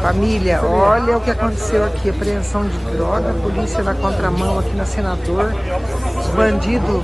Família, olha o que aconteceu aqui, apreensão de droga, polícia na contramão aqui na Senador, os bandidos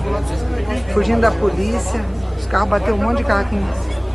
fugindo da polícia, os carros bateu um monte de carro aqui,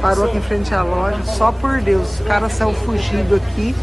parou aqui em frente à loja, só por Deus, os caras saiu fugido aqui,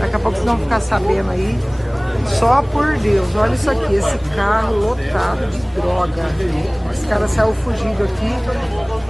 daqui a pouco vocês vão ficar sabendo aí, só por Deus, olha isso aqui, esse carro lotado de droga. Esse cara saiu fugido aqui,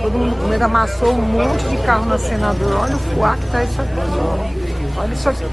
todo mundo amassou um monte de carro na senador. Olha o fuá que tá isso aqui. Olha isso aqui.